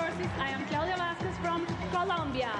I am Claudia Vasquez from Colombia.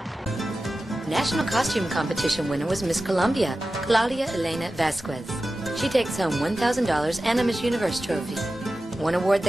National Costume Competition winner was Miss Colombia, Claudia Elena Vasquez. She takes home $1,000 and a Miss Universe trophy. One award that